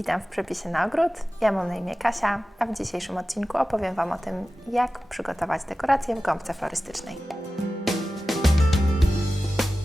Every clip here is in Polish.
Witam w przepisie na ogród. Ja mam na imię Kasia, a w dzisiejszym odcinku opowiem Wam o tym, jak przygotować dekoracje w gąbce florystycznej.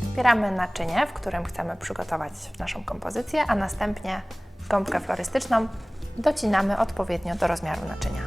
Wybieramy naczynie, w którym chcemy przygotować naszą kompozycję, a następnie gąbkę florystyczną docinamy odpowiednio do rozmiaru naczynia.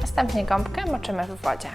Następnie gąbkę moczymy w wodzie.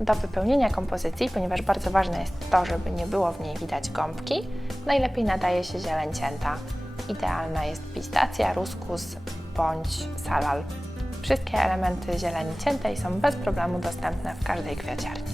Do wypełnienia kompozycji, ponieważ bardzo ważne jest to, żeby nie było w niej widać gąbki, najlepiej nadaje się zieleń cięta. Idealna jest pistacja, ruskus bądź salal. Wszystkie elementy zieleni ciętej są bez problemu dostępne w każdej kwiaciarni.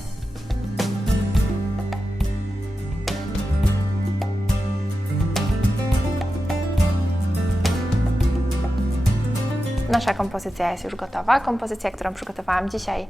Nasza kompozycja jest już gotowa. Kompozycja, którą przygotowałam dzisiaj,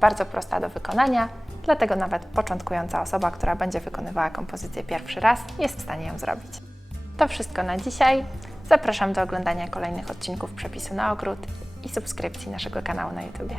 bardzo prosta do wykonania, dlatego nawet początkująca osoba, która będzie wykonywała kompozycję pierwszy raz, jest w stanie ją zrobić. To wszystko na dzisiaj. Zapraszam do oglądania kolejnych odcinków przepisu na ogród i subskrypcji naszego kanału na YouTube.